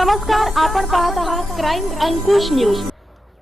नमस्कार आपण पाहत आहात क्राईम अंकुश न्यूज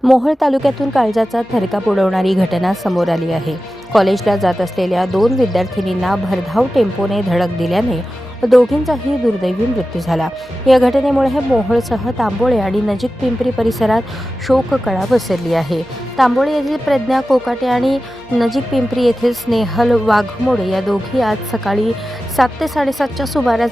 मोहोळ तालुक्यातून काळजाचा थरकाप उडवणारी घटना समोर आली आहे. कॉलेजला जात असलेल्या दोन विद्यार्थिनींना भरधाव टेम्पोने धडक दिल्याने दोघींचाही दुर्दैवी मृत्यू झाला. या घटनेमुळे मोहोळसह तांबोळे आणि नजीक पिंपरी परिसरात शोककळा पसरली आहे. तांबोळे येथील प्रज्ञा कोकाटे आणि नजीक पिंपरी येथील स्नेहल वाघमोडे या दोघी आज सकाळी सात ते साडेसातच्या सुमारास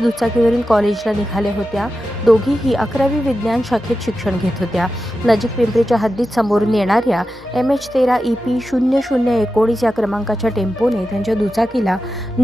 दुचाकीवरील कॉलेजला निघाल्या होत्या. दोघीही अकरावी विज्ञान शाखेत शिक्षण घेत होत्या. नजीक पिंपरीच्या हद्दीत समोरून येणाऱ्या एम एच तेरा ई पी शून्य शून्य एकोणीस या क्रमांकाच्या टेम्पोने त्यांच्या दुचाकीला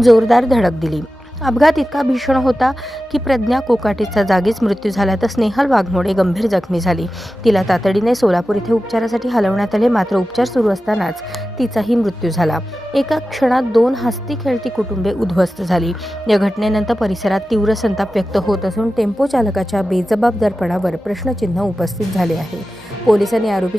जोरदार धडक दिली. अपघात इतका भीषण होता की प्रज्ञा कोकाटेचा जागीच मृत्यू झाला तर स्नेहल वाघमोडे गंभीर जखमी झाली. तिला तातडीने सोलापूर इथे उपचारासाठी हलवण्यात आले मात्र उपचार सुरू असतानाच तिचाही मृत्यू झाला. एका क्षणात दोन हस्ती खेळती कुटुंबे उद्ध्वस्त झाली. या घटनेनंतर परिसरात तीव्र संताप व्यक्त होत असून टेम्पो चालकाच्या बेजबाबदारपणावर प्रश्नचिन्ह उपस्थित झाले आहे. पोलिसांनी आरोपी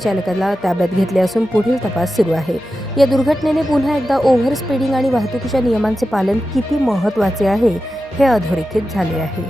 चालकाला ताब्यात घेतले असून पुढील तपास सुरू आहे. या दुर्घटनेने पुन्हा एकदा ओव्हर स्पीडिंग आणि वाहतुकीच्या नियमांचे पालन किती महत्त्वाचे आहे हे अधोरेखित झाले आहे.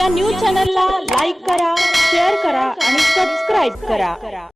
या न्यूज चॅनलला लाईक करा शेअर करा आणि सबस्क्राईब करा.